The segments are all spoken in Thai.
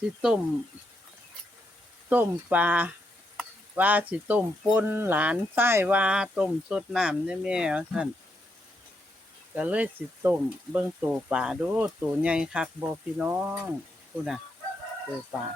สิต้ม ต้มปลาว่าสิต้มป่นหลานไส้ว่าต้มสดน้ำได้แม่ว่านก็เลยสิต้มเบิ่งตัวปลาดูตัวใหญ่คักบ่พี่น้องพุ่นน่ะตัวปลา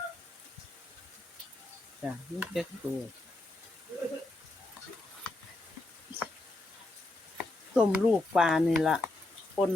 จ้ะมีเจ็ดตัวต้มลูกปลานี่ละป่น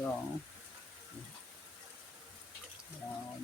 สองสาม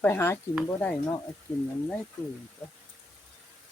ไปหากินบ่ได้เนาะกินมันในตู้ก็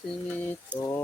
สี่ตัว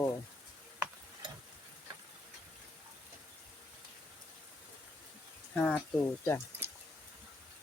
ห้าตัวจ้ะ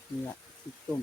นี่ละสิตุ่ม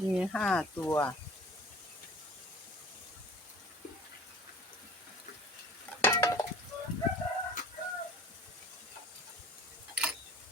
มีห้าตัว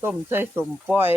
ต้มใส่สมปล่อย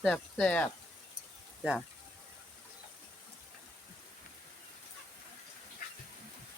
แซ่บแซ่บๆจ้ะ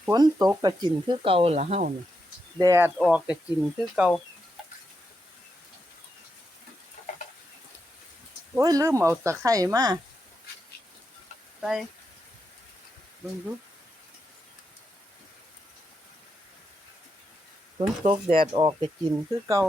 ฝนตกก็กินคือเก่าละเฮานี่แดดออกก็กินคือเก่าโอ้ยลืมเอาตะไคร้มาใส่เบิ่งดูฝนตกแดดออกก็กินคือเก่า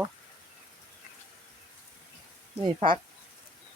นี่พัก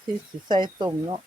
ที่สิใส่ต้มเนาะ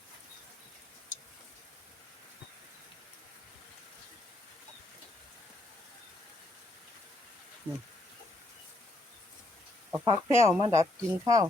เอาพักแพ้วมาดับกินข้าว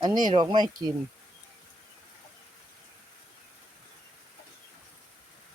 อันนี้ดอกไม่กิน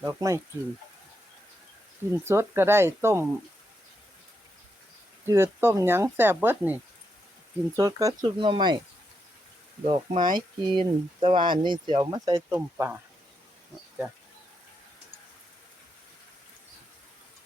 ดอกไม่กิน กินสดก็ได้ต้ม จืดต้มยังแซ่บเบิดนี่ กินสดก็ซุปหน่อไม้ดอกไม้กินต่ว่าอันนี้เสียวมาใส่ต้มปลาจ้ะ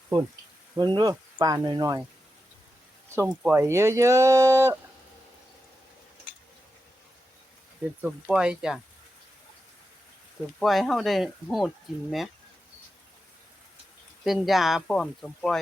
คุณเบิ่งดูปลาหน่อยๆส้มปล่อยเยอะๆเป็นส้มปล่อยจ้ะส้มปล่อยเฮาได้หูดกินไหมเป็นยาพร้อมส้มปล่อย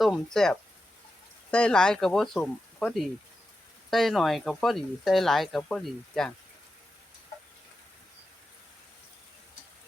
ต้มแซ่บใส่หลายก็บ่สมพอดี ส่หน่อยก็พอดี ใส่หลายก็พอดีจ้ะ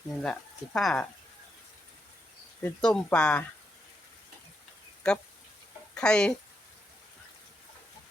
นี่แหละสิผ้าเป็นต้มปลากับไข่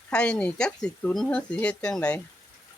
ไข่นี่จักสิตุนหรือสิเฮ็ดจังได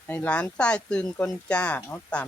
ให้ร้านชายตื่นก่อนจ้า เอาตาม